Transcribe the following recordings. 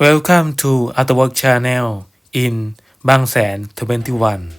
Welcome to Artwork Channel in Bang San 21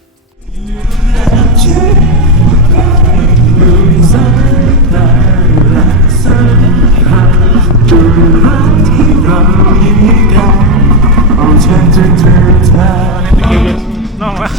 น้องวะ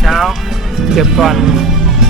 เช้าเจ็บก่อน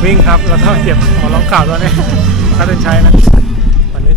วิ่งครับ แล้วก็เจ็บหัวร้องข่าวด้วยเนี่ยถ้าเดินใช้นะ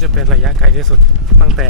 จะเป็นระยะไกลที่สุดตั้งแต่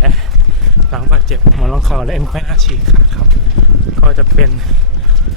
หลังบาดเจ็บหัวร้องข่าวและเอ็นไขว้หน้าฉีกขาดครับ ก็จะเป็น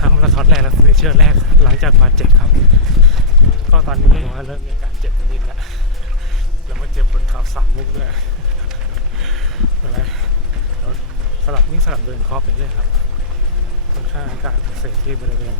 ทั้งมาราธอนแรกและฟินิชเชอร์แรกหลังจากบาดเจ็บครับ ก็ตอนนี้ผมเริ่มมีอาการเจ็บนิดๆแล้วแล้วมาเจ็บบนเข่าสามมุกด้วยอะไรสลับวิ่งสลับเดินคอไปเรื่อยครับค่อนข้างอาการเสบที่บริเวณ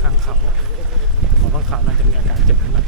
ข้างเข่าหมอข้างเข่าน่าจะมีอาการเจ็บนิดหน่อย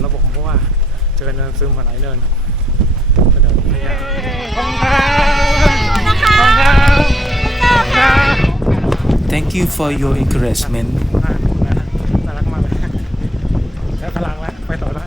แล้วผมเพราะว่าเจอเนินซึมมาหลายเนิน ก็เดินพยายามขอบคุณครับขอบคุณครับขอบคุณครับ Thank you for your encouragement อะน่ารักมากเลยใช้พลังแล้วไปต่อได้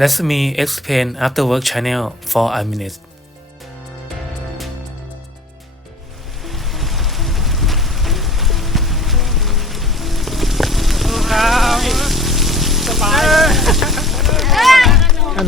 Let me explain Afterwork Channel for a minute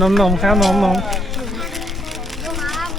นมนมครับนมนม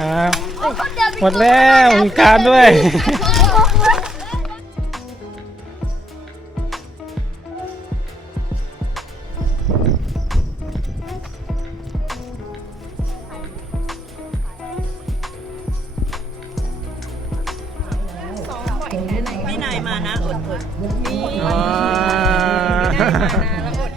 ครับหมดแล้วมีการด้วย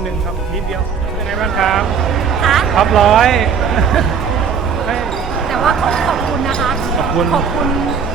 อีกนิดนึงครับนิดเดียวเป็นไงบ้างครับคะท็อปร้อยให้ แต่ว่าขอขอบคุณนะคะ ขอบคุณ ขอบคุณ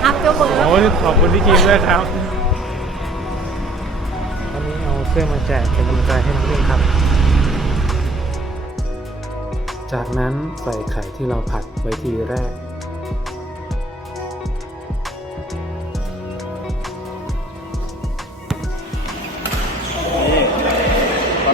อัพเดอร์เวิร์โอ้ยขอบคุณพี่กิมด้วยครับวันนี้เอาเสื้อมาแจกเป็นกำลังใจให้น้องเล่นครับ จากนั้นใส่ไข่ที่เราผัดไว้ทีแรก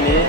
ตอนนี้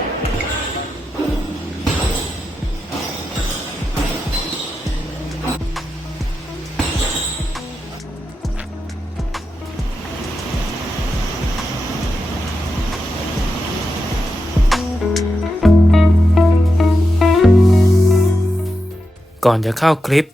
ก่อนจะเข้าคลิป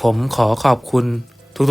ผมขอขอบคุณ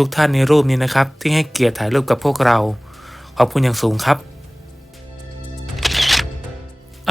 ทุกๆท่านในรูปนี้นะครับ ที่ให้เกียรติถ่ายรูปกับพวกเรา ขอบคุณอย่างสูงครับ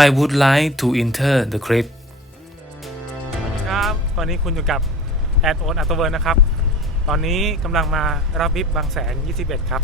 I would like to enter the clip สวัสดีครับ ตอนนี้คุณอยู่กับแอดโอนอัตเวิร์นะครับ ตอนนี้กำลังมารับวิบบางแสน 21 ครับ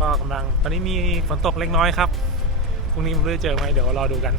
ก็กำลังตอนนี้มีฝนตกเล็กน้อยครับ พรุ่งนี้ไม่รู้จะเจอไหมเดี๋ยวรอดูกัน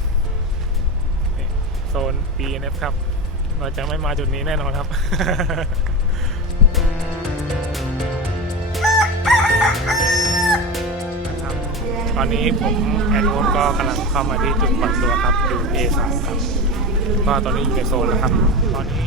นี่โซน BNF ครับ เราจะไม่มาจุดนี้แน่นอนครับ อนนี้ผมแอดโอนก็กำลังเข้ามาที่จุดปล่อยตัวครับอยู่ A3 ครับ ก็ตอนนี้อยู่ในโซนแล้วครับ ตอนนี้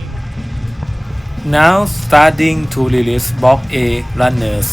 now starting to release box A runners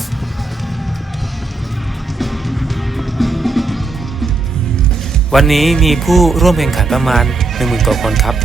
วันนี้มีผู้ร่วมแข่งขันประมาณ 10,000กว่าคนครับ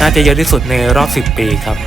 น่าจะเยอะที่สุดในรอบ 10 ปีครับ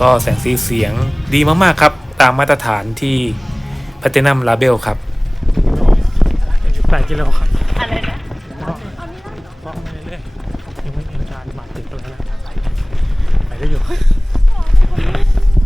ก็แสงสีเสียงดีมากๆครับ ตามมาตรฐานที่ Platinum Label ครับ อยู่แปดกิโลครับอะไรนะก็ก็ไปเรื่อยๆยังไม่มีอาการบาดเจ็บอะไรนะไปได้อยู่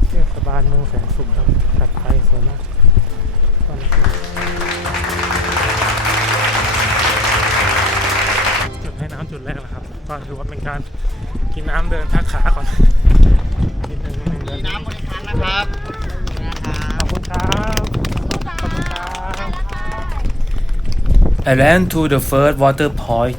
เทศบาลเมืองแสนสุขครับตัดไฟสวยมากตอนนี้จุดให้น้ำจุดแรกแล้วครับก็ถือว่าเป็นการกินน้ำเดินพักขาก่อนนิ I ran to the first water point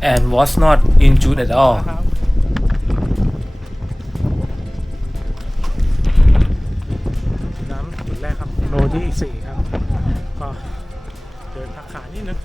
and was not injured at all น้ำแรกครับโลที่สี่ครับ ก็เดินพัขานิดนึง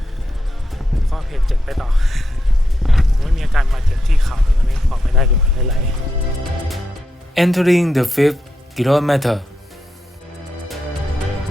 ก็เพจเจ็ดไปต่อไม่มีอาการบาดเจ็บที่ข่าตอนนี้ออกไปได้อยู่ไหล Entering the fifth kilometer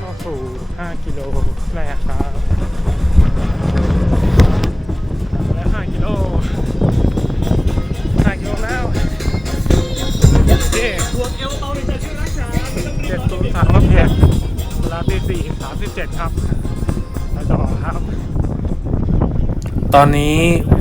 ก็สู่5กิโลแรกครับ 7 ครับแล้ต่อครับ ตอนนี้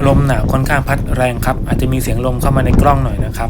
ลมหนาวค่อนข้างพัดแรงครับ อาจจะมีเสียงลมเข้ามาในกล้องหน่อยนะครับ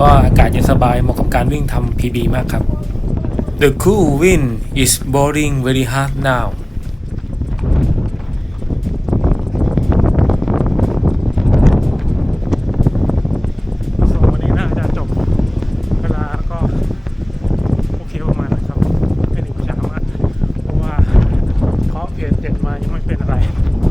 ก็อากาศเย็นสบายเหมาะกับการวิ่งทำ PB มากครับ The cool wind is blowing very hard now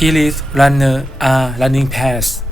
Elite Runner are running past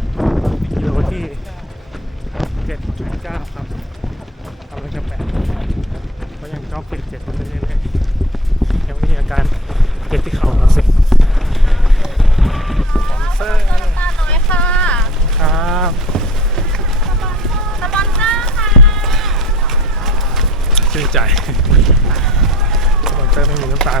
อร์ไม่มีน้ำตาล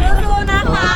ดูดูนะคะ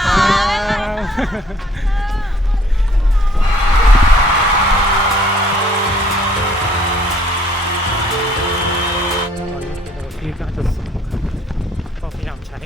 ตอนนี้โอที่ก็จะสูงก็พยายามใช้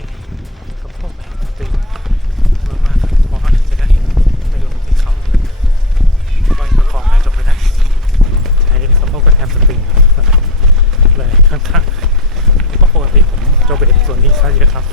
ข้างๆเพราะปกติผมจะเบรกส่วนนี้ซะเยอะครับ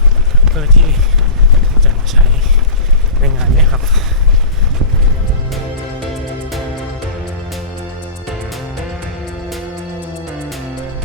เพื่อที่จะมาใช้ในงานนี้ครับ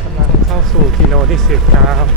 กำลังเข้าสู่กิโลที่สิบครับ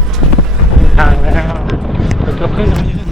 ทางแล้วแล้วก็เพิ่งยืน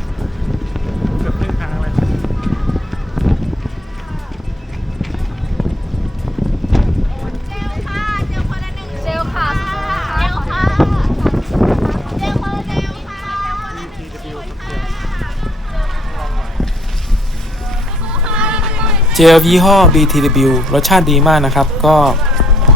เจลยี่ห้อ BTW รสชาติดีมากนะครับ ก็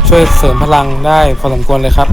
ช่วยเสริมพลังได้พอสมควรเลยครับ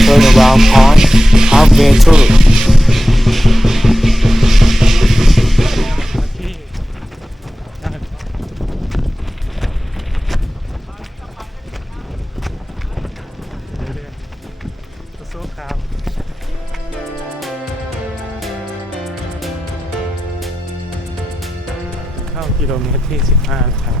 เข้ากิโลเมตรที่ 15นะครับ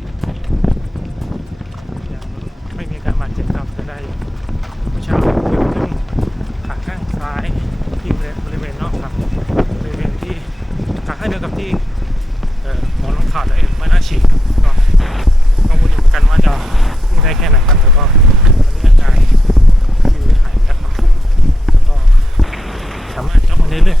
Neli.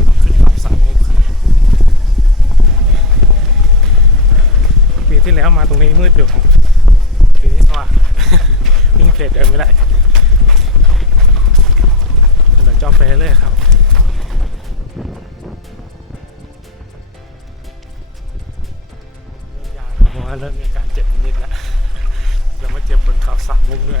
มาเจ็บบนเขาสามมุกด้วย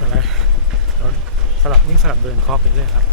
อะไรแล้วสลับวิ่งสลับเดินคอไปเรื่อยครับ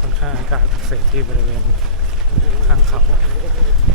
ค่อนข้างอาการอักเสบที่บริเวณข้างเขา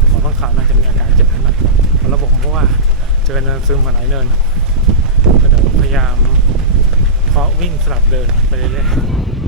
หมอบางขาน่าจะมีอาการเจ็บนิดหน่อยแล้วผมเพราะว่าเจอเนินซึมมาหลายเนินก็เดี๋ยวพยายามเคาะวิ่งสลับเดินไปเรื่อยๆ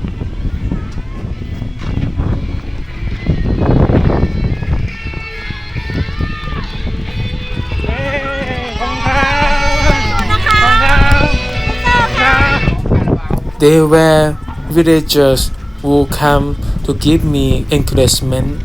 They were villagers who came to give me encouragement.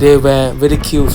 They were very cute.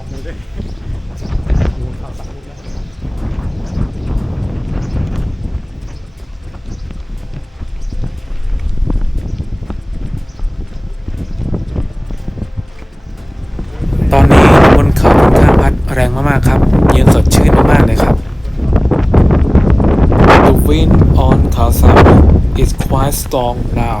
Song now.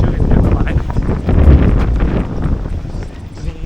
ชื่อเย็นสบายวันนี้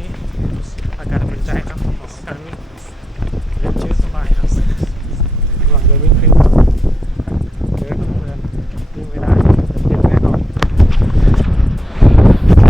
อากาศเป็นใจครับออกการวิ่งเย็นชื่นสบายครับกำลังจะวิ่งขึ้นเขาเดินต้องเดินวิ่งไม่ได้เจ็บแน่นอน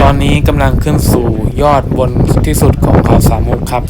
ตอนนี้กำลังขึ้นสู่ยอดบนที่สุดของเขาสามมุกครับ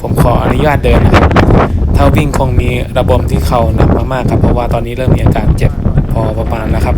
ผมขออนุญาตเดินนะครับ ถ้าวิ่งคงมีระบมที่เข่าหนักมากๆครับ เพราะว่าตอนนี้เริ่มมีอาการเจ็บพอประมาณแล้วครับ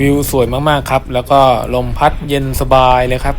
วิวสวยมากๆครับ แล้วก็ลมพัดเย็นสบายเลยครับ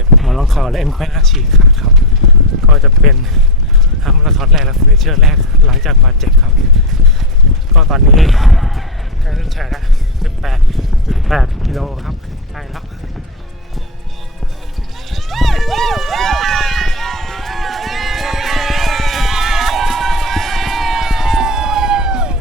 จ็บหมอนรองคอและเอ็นไขว้หน้าฉีกขาดครับ ก็จะเป็นฮามาราธอนแรกและเฟินิเชอร์แรกหลังจากบาดเจ็บครับ ก็ตอนนี้กล้เส้นชัยแล้ว18.8กิโลครับใกล้แล้ว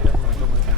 เริ่มมาตรงกัน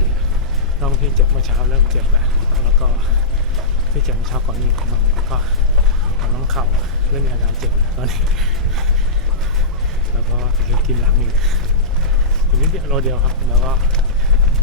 น้องที่เจ็บเมื่อเช้าเริ่มเจ็บแล้ว แล้วก็ที่เจ็บเมื่อเช้าก่อนนี่ของน้องก็ เข่าเริ่มมีอาการเจ็บแล้วตอนนี้ แล้วก็ถึงกินหลังอีกทีนี้เดียวโลเดียวครับ แล้วก็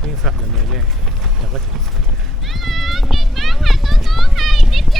วิ่งสับเดินเรื่อยๆเดี๋ยวก็ถึง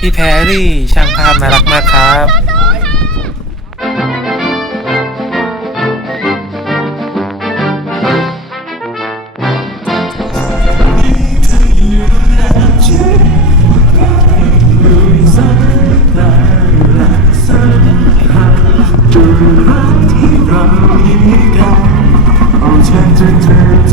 พี่แพรรี่ช่างภาพน่ารักมากครับ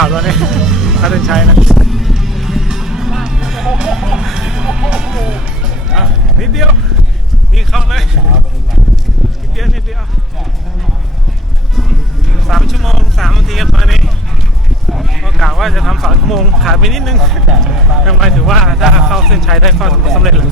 ข่าวตัวนี้ถ้าเป็นใช้นะนิดเดียววิ่งเข้าเลยนิดเดียวนิดเดียวสามชั่วโมงสามนาทีครับตอนนี้ก็กะว่าจะทำสองชั่วโมงขาดไปนิดนึงทำไมถือว่าถ้าเข้าเส้นชัยได้ก็สำเร็จแล้ว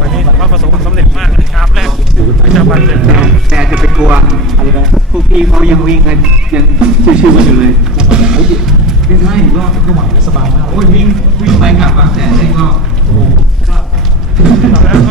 วันนี้ถือว่าประสบความสำเร็จมากในคราฟแรกหลังจากบาดเจ็บแล้วแต่จะไปกลัวอะไรนะพวกพี่เขายังวิ่งกันยังชิวๆกันอยู่เลย ไม่ใช่รอบก็ไหวแล้วสบายมากโอ้ยวิ่งวิ่งไปกลับอะแต่ได้ก็โอ้โหเอาแล้วเอ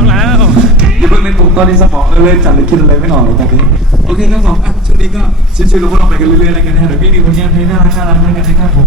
าเลยผมตอนนี้สมองเลยจัดเลยคิดอะไรไม่ออกเลยตอนนี้โอเคครับผมอะช่วงนี้ก็ชิวๆเราก็ลองไปกันเรื่อยๆแล้วกันนะเดี๋ยวพี่ดีคนนี้ให้น่ารักน่ารักให้กันนะครับผม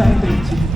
บอก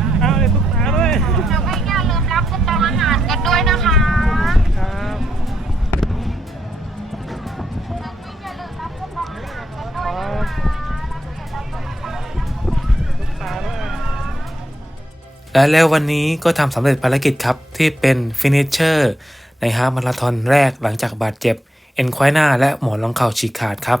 และแล้ววันนี้ก็ทำสำเร็จภารกิจครับ ที่เป็นฟินิชเชอร์ในฮาล์ฟมาราธอนแรกหลังจากบาดเจ็บ เอ็นควายหน้าและหมอนรองเข่าฉีกขาดครับ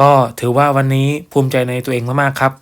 ก็ถือว่าวันนี้ภูมิใจในตัวเองมากๆครับ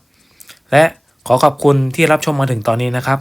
และขอขอบคุณที่รับชมมาถึงตอนนี้นะครับ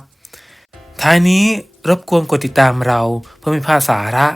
ท้ายนี้รบกวนกดติดตามเราเพื่อไม่พลาดสาระ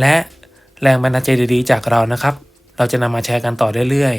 และแรงบันดาลใจดีๆ จากเรานะครับ เราจะนำมาแชร์กันต่อเรื่อย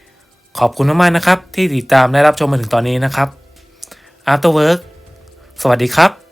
ๆ ขอบคุณมากๆนะครับ ที่ติดตามและรับชมมาถึงตอนนี้นะครับ After Work สวัสดีครับ